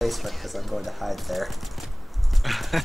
basement because I'm going to hide there.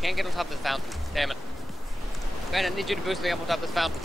Can't get on top of this fountain. Damn it. Ben, I need you to boost me up on top of this fountain.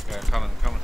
Okay, I'm coming, I'm coming.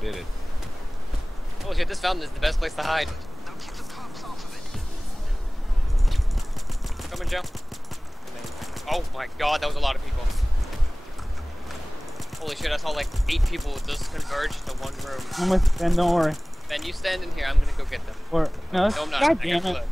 Did it. Oh shit, this fountain is the best place to hide. Coming, Joe. Oh my god, that was a lot of people. Holy shit, I saw like eight people just converge into one room. I'm with Ben, don't worry. Ben, you stand in here, I'm gonna go get them. Or, no, No, I'm not. God I damn got it.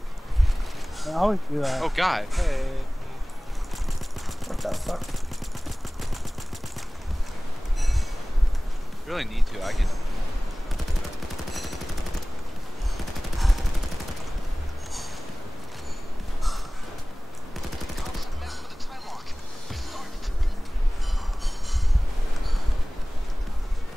flood. I always do that. Oh god. Hey. What the fuck? Really need to, I can.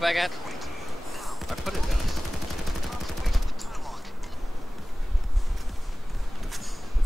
That ammo at? I put it down.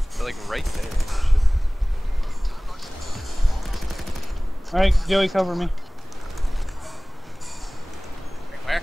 It's like right there. Alright, Joey, cover me. Wait, Where?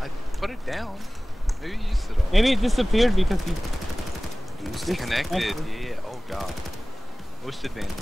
I put it down. Maybe you used it all. Maybe it disappeared because he. Used It's Connected. connected. Yeah. Oh god. Most advantage.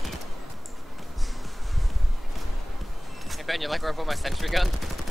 Hey Ben, you like where I put my sentry gun?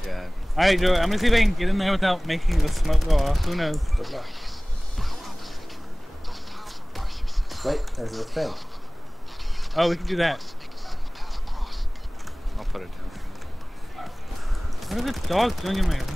Yeah. Alright, Joe, I'm gonna see if I can get in there without making the smoke go off. Who knows? Good luck. Wait, there's a thing. Oh, we can do that. I'll put it down. What are the dogs doing in my room?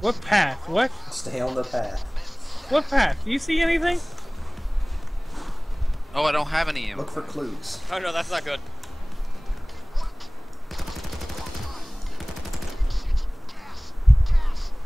What path? What? Stay on the path. What path? Do you see anything? Oh, I don't have any ammo. Look for clues. Oh no, that's not good.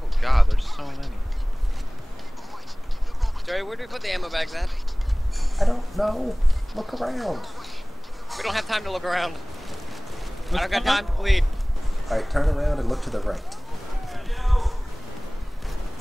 Oh god, there's so many. Jerry, where do we put the ammo bags at? I don't know. Look around. We don't have time to look around. I Let's don't got time to bleed. Alright, turn around and look to the right.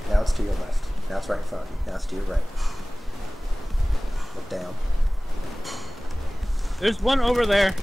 Now it's to your left. Now it's right in front of you. Now it's to your right. Look down. There's one over there.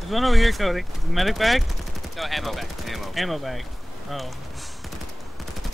There's one over here, Cody. Medic bag? No ammo Oh, bag. ammo. Ammo bag. Oh.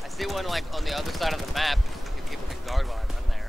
I see one like on the other side of the map. If people can guard while I run there.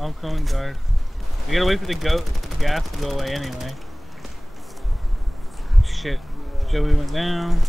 I'll go and guard. We gotta wait for the go gas to go away anyway. Shit. Joey went down.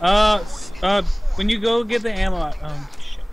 Uh, uh, when you go get the ammo, um, shit.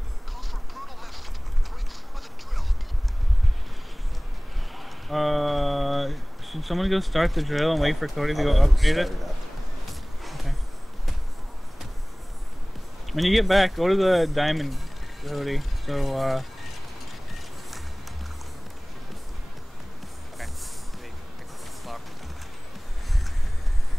Uh, should someone go start the drill and wait for Cody to go upgrade it? Okay. When you get back, go to the diamond, Cody. So, uh,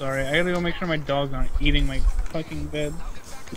sorry. I gotta go make sure my dogs aren't eating my fucking bed.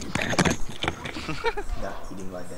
Not eating my bed.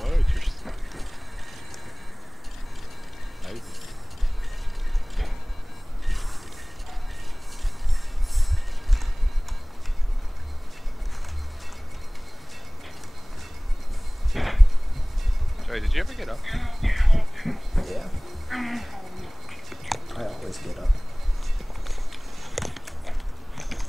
Oh, it's. Nice. Sorry, did you ever get up?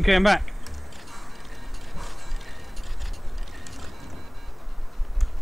Okay, I'm back.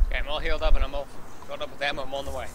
Okay, I'm all healed up and I'm all filled up with ammo. I'm on the way.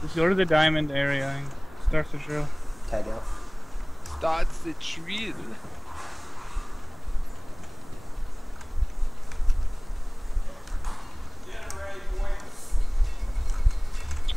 Just go to the diamond area and start the drill. Tag out. Starts the drill.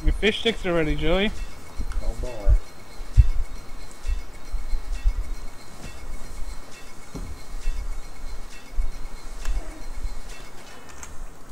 Your fish sticks are ready, Joey. Oh boy.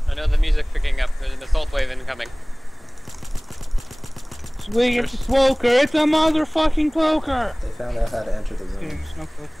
I know the music picking up. There's an assault wave incoming. Swing, it's a smoker. It's a motherfucking cloaker. They found out how to enter the room. smoke cloaker.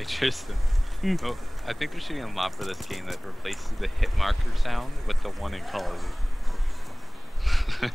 H Tristan. Hmm. Oh, I think they're shooting a mod for this game that replaces the hit marker sound with the one in Call of Duty.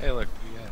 hey, look, you guys.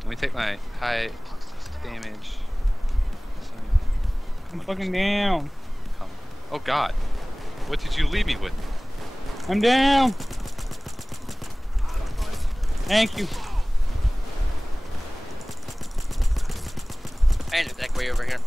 Let me take my high damage. I'm fucking down. Come. Oh God, what did you leave me with? I'm down. Thank you. And it's like way over here.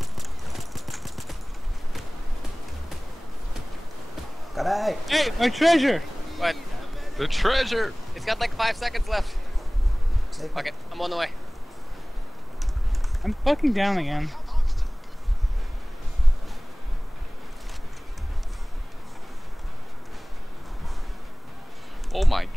Got A. Hey, my treasure. What? The treasure. It's got like five seconds left. Take Fuck it. I'm on the way. I'm fucking down again.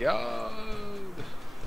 God.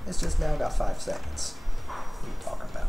It's just now got five seconds. What are you talking about?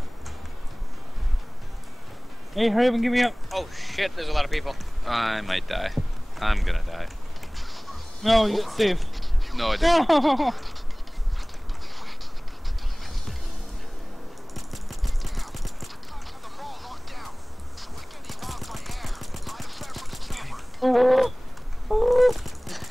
Hey, hurry up and get me up. Oh shit, there's a lot of people. I might die. I'm gonna die. No, you're safe. No, I didn't. No.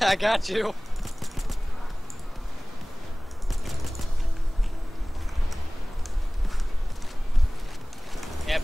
I got you.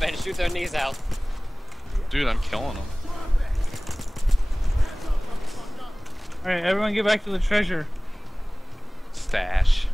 Yeah, Ben, shoot their knees out. Dude, I'm killing them. Alright, everyone get back to the treasure. Stash.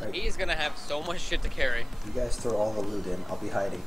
Right. He's gonna have so much shit to carry. You guys throw all the loot in. I'll be hiding.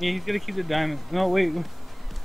Yeah, he's gonna keep the diamond. No, wait.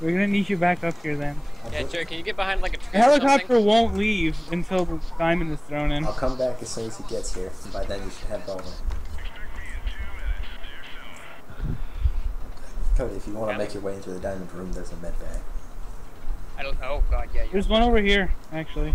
We're gonna need you back up here then. I'll, Yeah, put- can you get behind like a tree The or helicopter won't leave until the diamond is thrown in. I'll come back as soon as he gets here. And by then you should have Bowman. Cody, if you want to Yeah. make your way into the diamond room, there's a med bag. I don't. Oh god, yeah. You, There's one over here, actually.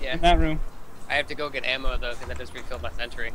yeah. In that room. I have to go get ammo though, because I just refilled my sentry.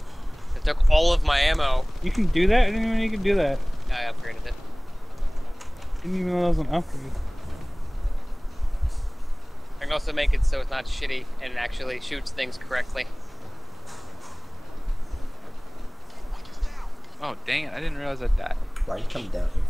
It took all of my ammo. You can do that? I didn't even know you could do that. I upgraded it. Didn't even know that was an upgrade. I can also make it so it's not shitty and it actually shoots things correctly. Oh dang it! I didn't realize I died. Why are you coming down here?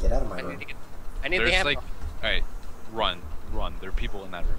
Get out of my I room. need to get. I need There's the ammo. like, all right, run, run. There are people in that room.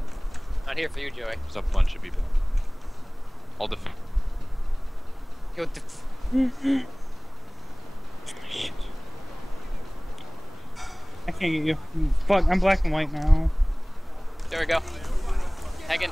Not here for you, Joey. There's a bunch of people. I'll defend. Yo, d- Shit. I can't get you. Fuck, I'm black and white now. there we go. Hagen.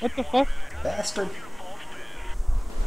What the fuck? Bastard!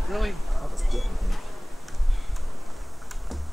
Really? I was getting him.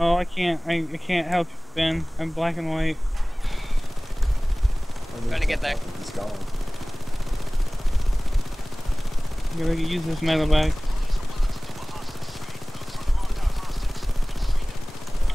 Oh, I can't. I, I can't help you, Ben. I'm black and white. What do you Trying to get can't there. He's gone. I'm gonna use this metal bag.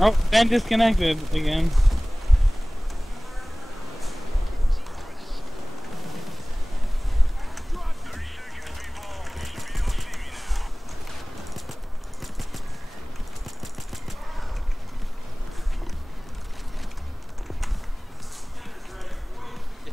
Oh, Ben disconnected again.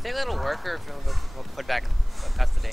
You think that'll work or if we'll, we'll put back custody?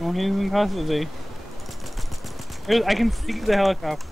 Oh, he's in custody. There's, I can see the helicopter.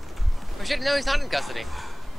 Oh shit, no, he's not in custody.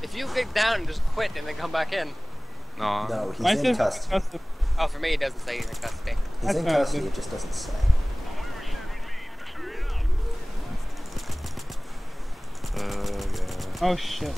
If you get down and just quit and then come back in. No. No, he's Mine in custody. custody. Oh, for me, it doesn't say he's in custody. He's That's in custody, good. it just doesn't say. Uh, yeah. Oh shit.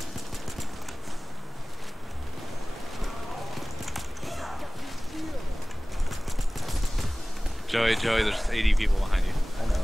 Joey, Joey, there's 80 people behind you. I know.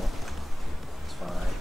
It's fine.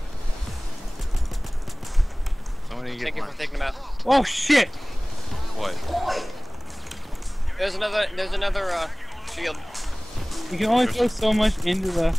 Somebody get Thank you my... for taking him out. Oh shit! What? There's another, there's another, uh, shield. You can only throw so much into the.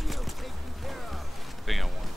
Thing at once.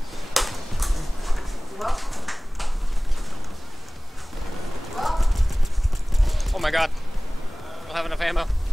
Oh my god. I don't have enough ammo.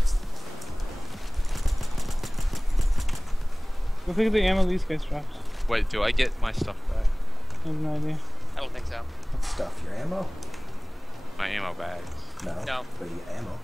Go at the ammo these guys dropped. Wait, do I get my stuff back? I have no idea. I don't think so. What stuff? Your ammo? My ammo bags. No. No. But you get ammo.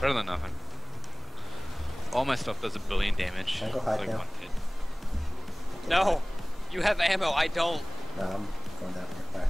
Better than nothing. All my stuff does a billion damage. Can I go hide Like now? one hit. No, you have ammo. I don't. No, I'm going down here.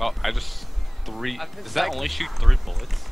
Alright. Oh, I just three. I've been Does that only shoot three bullets?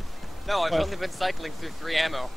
No, I've What? only been cycling through three ammo.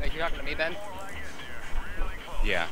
Wait, you're talking to me, Ben? Yeah.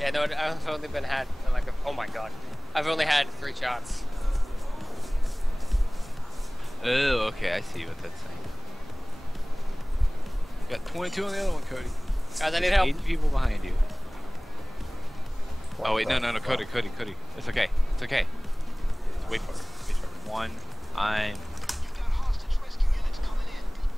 Yeah, no, I've only been had like a, oh my god, I've only had three shots. Oh, okay. I see what that's saying. Got 22 on the other one, Cody. Guys, I need help. 80 people behind you. What Oh wait, no, the no, no. Cody, Cody, Cody. It's okay. It's okay. Just wait for it. Wait for it. One. I'm.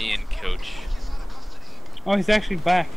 Me in, coach. Oh, he's actually back.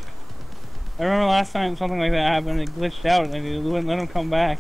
I remember last time something like that happened. It glitched out and it wouldn't let him come back.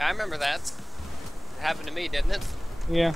I remember that. It happened to me, didn't it? Yeah.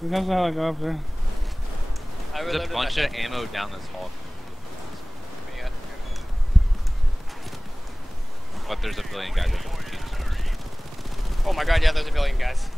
Here comes the helicopter. I There's a bunch of ammo down this hall. Yeah. But there's a billion guys over there. Oh my god, yeah, there's a billion guys.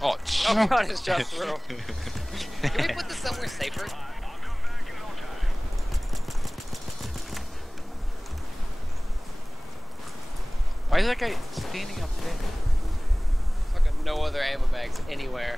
Oh, Oh god, it's just through. Can we put this somewhere safer? Why is that guy standing up there? Fucking no other ammo bags anywhere.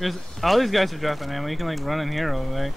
There's all these guys are dropping ammo. You can like run in here real quick.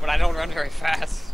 But I don't run very fast.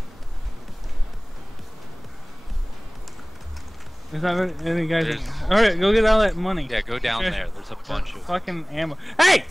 There's not any guys. There's- All right, go get all that money. Yeah, go down There's- there. There's a bunch of. fucking ammo. Hey!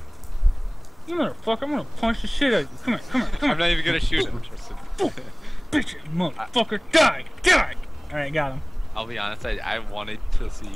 You motherfucker! I'm gonna punch the shit out of you. Come here, come here, come I'm not even gonna shoot him, Bitch, you motherfucker! Die! Die! All right, got him. I'll be honest. I, I wanted to see you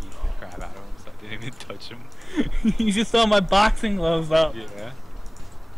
beat the crap out of him, so I didn't even touch him. you just saw my boxing gloves up. Yeah.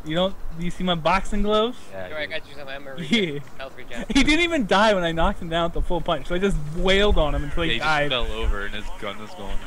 You don't? Do you see my boxing gloves? Yeah. Alright, I dude. got you some ammo. Yeah. Health regen. He didn't even die when I knocked him down with the full punch. So I just wailed on him until Yeah, he he just died. fell over and his gun was going off.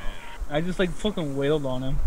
I just like fucking wailed on him.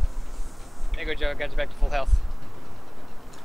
There you go, Joe. I got you back to full health.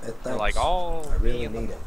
Hey, They're thanks. like, oh, I really me and need it.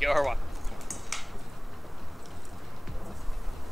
You're welcome.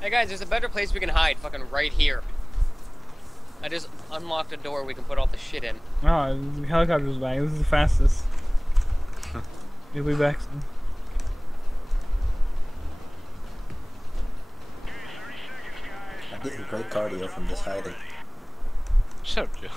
Hey guys, there's a better place we can hide. Fucking right here. I just unlocked a door we can put all the shit in. Oh, the helicopter's back. This is the fastest. He'll be back soon. I'm getting great cardio from this hiding. Shut up, Joe.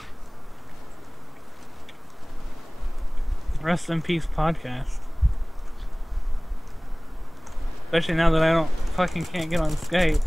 Rest in peace podcast. Especially now that I don't fucking can't get on Skype.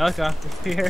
Helicopter's here.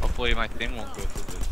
Hopefully my thing won't go through this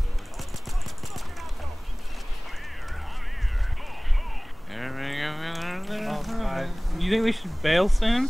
Oh, door. God. You think we should bail soon?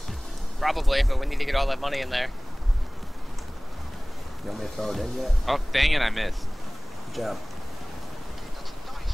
Probably, but we need to get all that money in there. You want me to throw it in yet? Oh, dang it, I missed. Good job.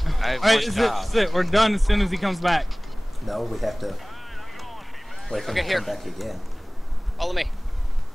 I have Alright, one is job. this is it. We're done as soon as he comes back. No, we have to wait for Okay, him to come back again. Follow me.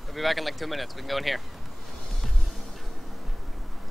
We'll be back in like two minutes. We can go in here.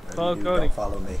Follow you Cody. Don't follow me.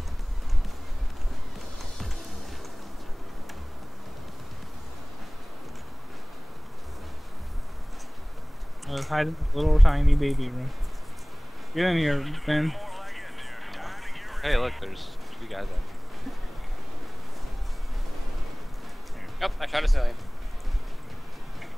I was hiding in this little tiny baby room. Get in here, Ben. Hey, look, there's two guys out Nope, I shot a civilian.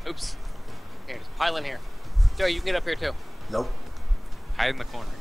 Oops. Here, just pile in here. Joe, you can get up here too. Nope. Hide in the corner.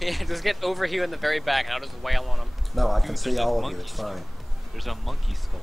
Yeah, just get over here in the very back and I'll just wail on him. No, I can Dude, see all of you. monkey. It's fine. There's a monkey skull.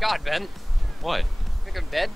God, Ben. What? You think I'm dead?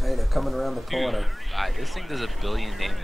Hey, they're coming around the Dude, corner. I, this thing does a billion damage.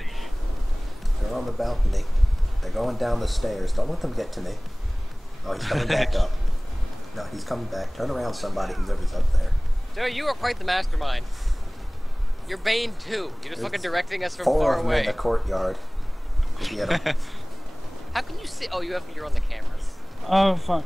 They're on the balcony. They're going down the stairs. Don't let them get to me. Oh, he's coming back up. No, he's coming back. Turn around, somebody, whoever's up there. Joe, you are quite the mastermind. You're Bain too. You're just There's fucking directing us from Four far of them in the courtyard. Get 'em. How can you see? Oh, you have. You're on the cameras. Oh fuck.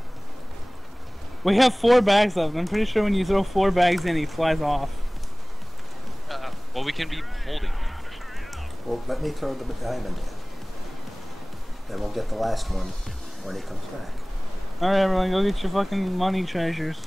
We have four bags left. I'm pretty sure when you throw four bags in, he flies off. Uh, Well, we can be holding them. Well, let me throw the diamond in. Then we'll get the last one when he comes back. All right, everyone, go get your fucking money treasures.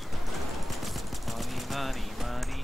Money, money,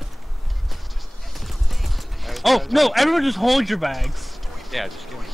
money. Oh no! Everyone, just hold your bags. Yeah, just give me.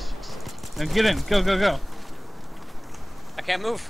Now get in. Go, go, go. I can't move.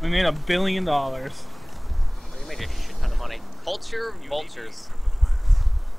We made a billion dollars. Oh, we made a shit ton of money. Culture vultures.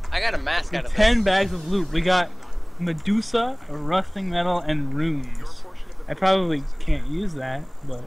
I got a mask out of Ten this. bags of loot. We got Medusa, rusting metal, and runes. I probably can't use that, but.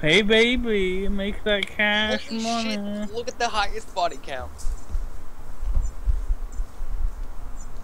Hey baby, make that cash Holy money. shit! Look at the highest body count.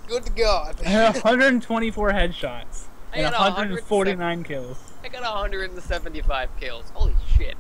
Good God. I had 124 headshots I and got 149 kills. I got 175 kills. Holy shit.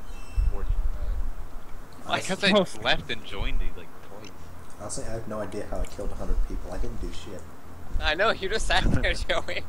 I Nice. guess I Most- left and joined it like twice. Honestly, I have no idea how I killed 100 people. I didn't do shit. I know, you just sat there, Joey.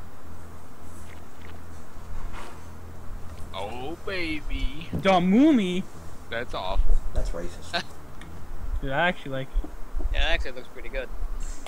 Oh baby, Damumi, that's awful. That's racist. dude, I actually like it. Yeah, actually, it looks pretty good.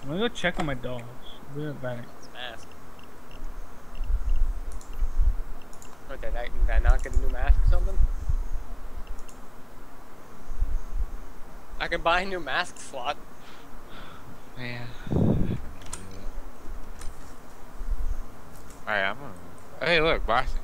I'm gonna go check on my dogs. Be right back. This mask. What, did I, did I not get a new mask or something? I can buy a new mask slot. Man. Alright, I'm gonna. Hey, look, boxing.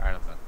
Alright, I'm done.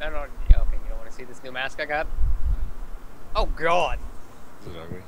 I don't know. yeah, Okay, you don't want to see this new mask I got? Oh god! This is ugly.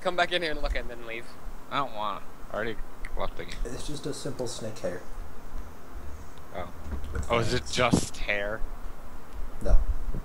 Come back in here and look at and then leave. I don't wanna. I already left again. It's just a simple snake hair. Oh. with Oh, is it just hair? No.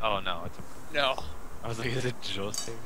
Oh no, it's a. No. I was like, is it just hair?